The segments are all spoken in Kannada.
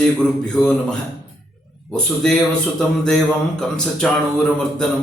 ಶ್ರೀ ಗುರುಭ್ಯೋ ನಮಃ. ವಸುದೇವಸುತಂ ದೇವಂ ಕಂಸಚಾಣೂರಮರ್ದನಂ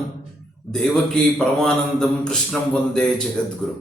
ದೇವಕಿ ಪರಮಾನಂದಂ ಕೃಷ್ಣಂ ವಂದೇ ಜಗದ್ಗುರು.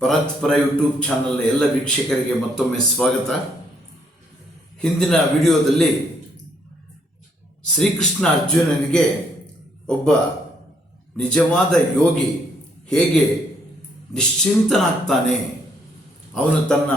ಪರತ್ಪರ ಯೂಟ್ಯೂಬ್ ಚಾನಲ್ನ ಎಲ್ಲ ವೀಕ್ಷಕರಿಗೆ ಮತ್ತೊಮ್ಮೆ ಸ್ವಾಗತ. ಹಿಂದಿನ ವಿಡಿಯೋದಲ್ಲಿ ಶ್ರೀಕೃಷ್ಣ ಅರ್ಜುನನಿಗೆ ಒಬ್ಬ ನಿಜವಾದ ಯೋಗಿ ಹೇಗೆ ನಿಶ್ಚಿಂತನಾಗ್ತಾನೆ, ಅವನು ತನ್ನ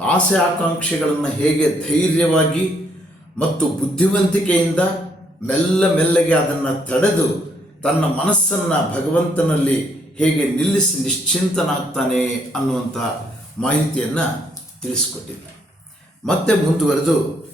ಆಸೆ ಆಕಾಂಕ್ಷೆಗಳನ್ನು ಹೇಗೆ ಧೈರ್ಯವಾಗಿ ಮತ್ತು ಬುದ್ಧಿವಂತಿಕೆಯಿಂದ ಮೆಲ್ಲ ಮೆಲ್ಲಗೆ ಅದನ್ನು ತಡೆದು ತನ್ನ ಮನಸ್ಸನ್ನು ಭಗವಂತನಲ್ಲಿ ಹೇಗೆ ನಿಲ್ಲಿಸಿ ನಿಶ್ಚಿಂತನಾಗ್ತಾನೆ ಅನ್ನುವಂಥ ಮಾಹಿತಿಯನ್ನು ತಿಳಿಸ್ಕೊಟ್ಟಿದ್ದ. ಮತ್ತೆ ಮುಂದುವರೆದು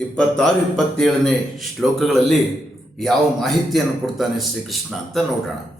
ಇಪ್ಪತ್ತಾರು, ಇಪ್ಪತ್ತೇಳನೇ ಶ್ಲೋಕಗಳಲ್ಲಿ ಯಾವ ಮಾಹಿತಿಯನ್ನು ಕೊಡ್ತಾನೆ ಶ್ರೀಕೃಷ್ಣ ಅಂತ ನೋಡೋಣ.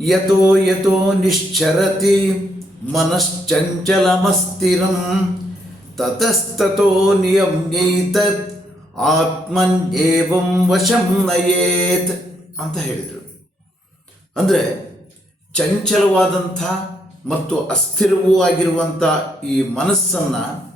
ಯತೋ ಯತೋ ನಿಶ್ಚರತಿ ಮನಶ್ಚಂಚಲಮಸ್ಥಿರಂ ತತಸ್ತತೋ ನಿಯಮ್ಯೈತತ್ ಆತ್ಮನ್ಯೇವಂ ವಶಂ ನಯೇತ್ ಅಂತ ಹೇಳಿದರು. ಅಂದರೆ ಚಂಚಲವಾದಂಥ ಮತ್ತು ಅಸ್ಥಿರವೂ ಆಗಿರುವಂಥ ಈ ಮನಸ್ಸನ್ನು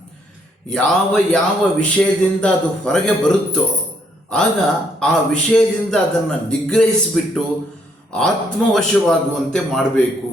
ಯಾವ ಯಾವ ವಿಷಯದಿಂದ ಅದು ಹೊರಗೆ ಬರುತ್ತೋ ಆಗ ಆ ವಿಷಯದಿಂದ ಅದನ್ನು ನಿಗ್ರಹಿಸಿಬಿಟ್ಟು ಆತ್ಮವಶವಾಗುವಂತೆ ಮಾಡಬೇಕು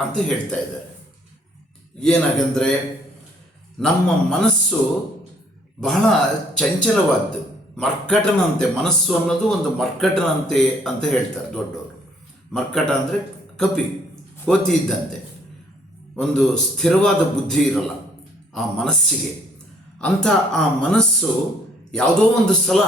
ಅಂತ ಹೇಳ್ತಾ ಇದ್ದಾರೆ. ಏನಾಗಂದರೆ ನಮ್ಮ ಮನಸ್ಸು ಬಹಳ ಚಂಚಲವಾದ್ದು. ಮರ್ಕಟನಂತೆ, ಮನಸ್ಸು ಅನ್ನೋದು ಒಂದು ಮರ್ಕಟನಂತೆ ಅಂತ ಹೇಳ್ತಾರೆ ದೊಡ್ಡವರು. ಮರ್ಕಟ ಅಂದರೆ ಕಪಿ, ಕೋತಿ ಇದ್ದಂತೆ. ಒಂದು ಸ್ಥಿರವಾದ ಬುದ್ಧಿ ಇರಲ್ಲ ಆ ಮನಸ್ಸಿಗೆ. ಅಂಥ ಆ ಮನಸ್ಸು ಯಾವುದೋ ಒಂದು ಸಲ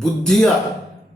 ಬುದ್ಧಿಯ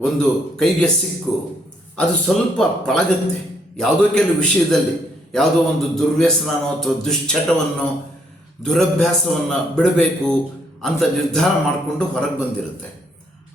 ಒಂದು ಕೈಗೆ ಸಿಕ್ಕು ಅದು ಸ್ವಲ್ಪ ಪಳಗತ್ತೆ. ಯಾವುದೋ ಕೆಲವು ವಿಷಯದಲ್ಲಿ ಯಾವುದೋ ಒಂದು ದುರ್ವ್ಯಸನನೋ ಅಥವಾ ದುಶ್ಚಟವನ್ನು, ದುರಭ್ಯಾಸವನ್ನು ಬಿಡಬೇಕು ಅಂತ ನಿರ್ಧಾರ ಮಾಡಿಕೊಂಡು ಹೊರಗೆ ಬಂದಿರುತ್ತೆ.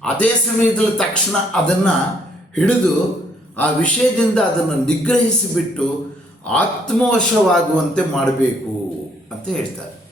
ಅದೇ ಸಮಯದಲ್ಲಿ ತಕ್ಷಣ ಅದನ್ನು ಹಿಡಿದು ಆ ವಿಷಯದಿಂದ ಅದನ್ನು ನಿಗ್ರಹಿಸಿಬಿಟ್ಟು ಆತ್ಮವಶವಾಗುವಂತೆ ಮಾಡಬೇಕು ಅಂತ ಹೇಳ್ತಾರೆ.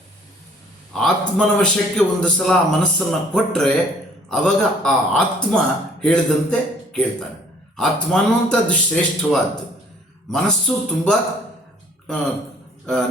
ಆತ್ಮನ ವಶಕ್ಕೆ ಒಂದು ಸಲ ಆ ಮನಸ್ಸನ್ನು ಕೊಟ್ಟರೆ ಅವಾಗ ಆ ಆತ್ಮ ಹೇಳಿದಂತೆ ಕೇಳ್ತಾನೆ. ಆತ್ಮ ಅನ್ನುವಂಥದ್ದು ಶ್ರೇಷ್ಠವಾದ್ದು. ಮನಸ್ಸು ತುಂಬ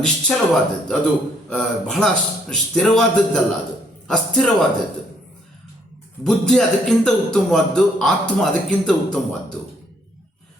ನಿಶ್ಚಲವಾದದ್ದು. ಅದು ಬಹಳ ಸ್ಥಿರವಾದದ್ದಲ್ಲ ಅದು. ಅಸ್ಥಿರವಾದದ್ದು. ಬುದ್ಧಿ ಅದಕ್ಕಿಂತ ಉತ್ತಮವಾದ್ದು, ಆತ್ಮ ಅದಕ್ಕಿಂತ ಉತ್ತಮವಾದ್ದು.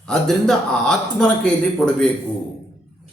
ಆದ್ದರಿಂದ ಆ ಆತ್ಮನ ಕೈಯಲ್ಲಿ ಕೊಡಬೇಕು.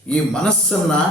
ಈ ಮನಸ್ಸನ್ನು,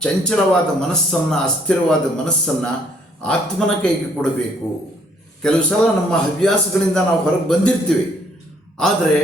ಚಂಚಲವಾದ ಮನಸ್ಸನ್ನು, ಅಸ್ಥಿರವಾದ ಮನಸ್ಸನ್ನು ಆತ್ಮನ ಕೈಗೆ ಕೊಡಬೇಕು. ಕೆಲವು ಸಲ ನಮ್ಮ ಹವ್ಯಾಸಗಳಿಂದ ನಾವು ಹೊರಗೆ ಬಂದಿರ್ತೀವಿ. ಆದರೆ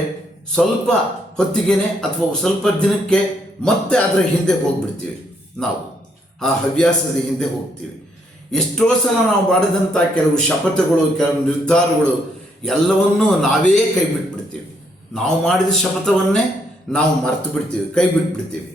ಸ್ವಲ್ಪ ಹೊತ್ತಿಗೆನೆ ಅಥವಾ ಸ್ವಲ್ಪ ದಿನಕ್ಕೆ ಮತ್ತೆ ಅದರ ಹಿಂದೆ ಹೋಗ್ಬಿಡ್ತೀವಿ ನಾವು. ಆ ಹವ್ಯಾಸದ ಹಿಂದೆ ಹೋಗ್ತೀವಿ. ಎಷ್ಟೋ ಸಲ ನಾವು ಮಾಡಿದಂಥ ಕೆಲವು ಶಪಥಗಳು, ಕೆಲವು ನಿರ್ಧಾರಗಳು ಎಲ್ಲವನ್ನೂ ನಾವೇ ಕೈ ಬಿಟ್ಬಿಡ್ತೀವಿ. ನಾವು ಮಾಡಿದ ಶಪಥವನ್ನೇ ನಾವು ಮರೆತು ಬಿಡ್ತೀವಿ, ಕೈ ಬಿಟ್ಬಿಡ್ತೀವಿ.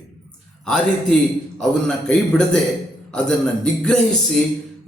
ಆ ರೀತಿ ಅವನ್ನ ಕೈ ಬಿಡದೆ ಅದನ್ನು ನಿಗ್ರಹಿಸಿ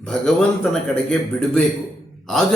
ಭಗವಂತನ ಕಡೆಗೆ ಬಿಡಬೇಕು. ಆಗ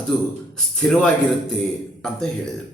ಅದು ಸ್ಥಿರವಾಗಿರುತ್ತೆ. ಅಂತ ಹೇಳಿದರು.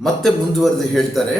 ಮತ್ತೆ ಮುಂದುವರೆದು ಹೇಳ್ತಾರೆ,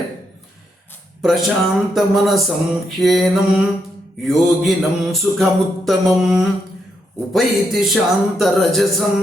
ಪ್ರಶಾಂತ ಮನಸಂಹ್ಯೇನಂ ಯೋಗಿನಂ ಸುಖಮುತ್ತಮಂ ಉಪೈತಿ ಶಾಂತ ರಜಸಂ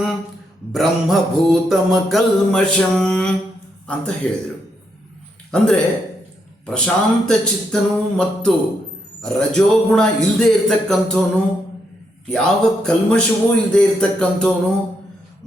ಬ್ರಹ್ಮಭೂತಮ ಕಲ್ಮಷಂ ಅಂತ ಹೇಳಿದರು. ಅಂದರೆ ಪ್ರಶಾಂತ ಚಿತ್ತನು ಮತ್ತು ರಜೋಗುಣ ಇಲ್ಲದೆ ಇರ್ತಕ್ಕಂಥವನು, ಯಾವ ಕಲ್ಮಶವೂ ಇಲ್ಲದೆ ಇರ್ತಕ್ಕಂಥವನು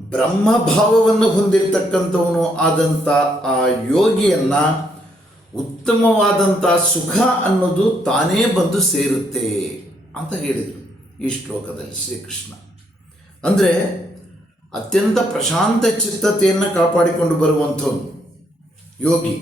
ಬ್ರಹ್ಮಭಾವವನ್ನು ಹೊಂದಿರತಕ್ಕಂಥವನು ಆದಂಥ ಆ ಯೋಗಿಯನ್ನು ಉತ್ತಮವಾದಂಥ ಸುಖ ಅನ್ನೋದು ತಾನೇ ಬಂದು ಸೇರುತ್ತೆ ಅಂತ ಹೇಳಿದರು ಈ ಶ್ಲೋಕದಲ್ಲಿ ಶ್ರೀಕೃಷ್ಣ. ಅಂದರೆ ಅತ್ಯಂತ ಪ್ರಶಾಂತ ಚಿತ್ತತೆಯನ್ನು ಕಾಪಾಡಿಕೊಂಡು ಬರುವಂಥವನು ಯೋಗಿ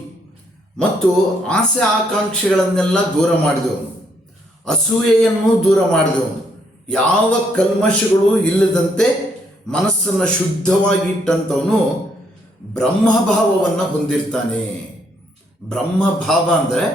ಮತ್ತು ಆಸೆ ಆಕಾಂಕ್ಷೆಗಳನ್ನೆಲ್ಲ ದೂರ ಮಾಡಿದವನು, ಅಸೂಯೆಯನ್ನು ದೂರ ಮಾಡಿದವನು. ಯಾವ ಕಲ್ಮಶಗಳು ಇಲ್ಲದಂತೆ ಮನಸ್ಸನ್ನು ಶುದ್ಧವಾಗಿ ಇಟ್ಟಂಥವನು ಬ್ರಹ್ಮಭಾವವನ್ನು ಹೊಂದಿರ್ತಾನೆ. ಬ್ರಹ್ಮಭಾವ ಅಂದರೆ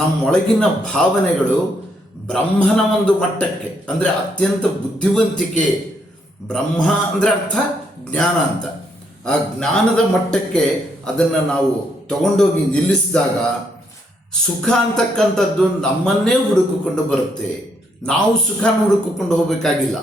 ನಮ್ಮೊಳಗಿನ ಭಾವನೆಗಳು ಬ್ರಹ್ಮನ ಒಂದು ಮಟ್ಟಕ್ಕೆ, ಅಂದರೆ ಅತ್ಯಂತ ಬುದ್ಧಿವಂತಿಕೆ. ಬ್ರಹ್ಮ ಅಂದರೆ ಅರ್ಥ ಜ್ಞಾನ ಅಂತ. ಆ ಜ್ಞಾನದ ಮಟ್ಟಕ್ಕೆ ಅದನ್ನು ನಾವು ತಗೊಂಡೋಗಿ ನಿಲ್ಲಿಸಿದಾಗ ಸುಖ ಅಂತಕ್ಕಂಥದ್ದು ನಮ್ಮನ್ನೇ ಹುಡುಕಿಕೊಂಡು ಬರುತ್ತೆ. ನಾವು ಸುಖನ ಹುಡುಕಿಕೊಂಡು ಹೋಗಬೇಕಾಗಿಲ್ಲ.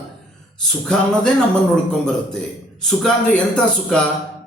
ಸುಖ ಅನ್ನೋದೇ ನಮ್ಮನ್ನು ನೋಡ್ಕೊಂಡ್ಬರುತ್ತೆ ಸುಖ ಅಂದರೆ ಎಂಥ ಸುಖ?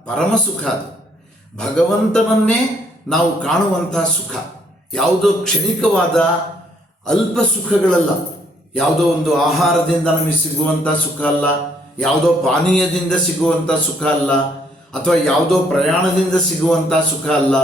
ಪರಮ ಸುಖ ಅದು. ಭಗವಂತನನ್ನೇ ನಾವು ಕಾಣುವಂಥ ಸುಖ. ಯಾವುದೋ ಕ್ಷಣಿಕವಾದ ಅಲ್ಪ ಸುಖಗಳಲ್ಲ. ಯಾವುದೋ ಒಂದು ಆಹಾರದಿಂದ ನಮಗೆ ಸಿಗುವಂಥ ಸುಖ ಅಲ್ಲ. ಯಾವುದೋ ಪಾನೀಯದಿಂದ ಸಿಗುವಂಥ ಸುಖ ಅಲ್ಲ. ಅಥವಾ ಯಾವುದೋ ಪ್ರಯಾಣದಿಂದ ಸಿಗುವಂಥ ಸುಖ ಅಲ್ಲ.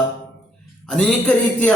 ಅನೇಕ ರೀತಿಯ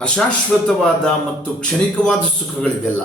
ಅಶಾಶ್ವತವಾದ ಮತ್ತು ಕ್ಷಣಿಕವಾದ ಸುಖಗಳಿವೆಲ್ಲ.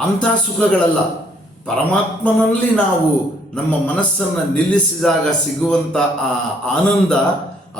ಅಂಥ ಸುಖಗಳಲ್ಲ. ಪರಮಾತ್ಮನಲ್ಲಿ ನಾವು ನಮ್ಮ ಮನಸ್ಸನ್ನು ನಿಲ್ಲಿಸಿದಾಗ ಸಿಗುವಂಥ ಆ ಆನಂದ,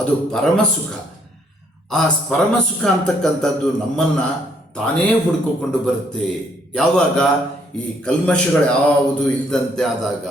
ಅದು ಪರಮ ಸುಖ ಆ ಪರಮ ಸುಖ ಅಂತಕ್ಕಂಥದ್ದು ನಮ್ಮನ್ನು ತಾನೇ ಹುಡುಕಿಕೊಂಡು ಬರುತ್ತೆ. ಯಾವಾಗ? ಈ ಕಲ್ಮಶಗಳು ಯಾವುದು ಇಲ್ಲದಂತೆ ಆದಾಗ,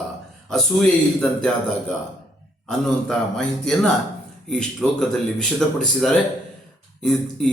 ಅಸೂಯೆ ಇಲ್ಲದಂತೆ ಆದಾಗ ಅನ್ನುವಂಥ ಮಾಹಿತಿಯನ್ನು ಈ ಶ್ಲೋಕದಲ್ಲಿ ವಿಷದಪಡಿಸಿದ್ದಾರೆ. ಈ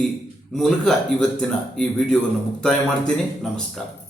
ಮೂಲಕ ಇವತ್ತಿನ ಈ ವಿಡಿಯೋವನ್ನು ಮುಕ್ತಾಯ ಮಾಡ್ತೀನಿ. ನಮಸ್ಕಾರ.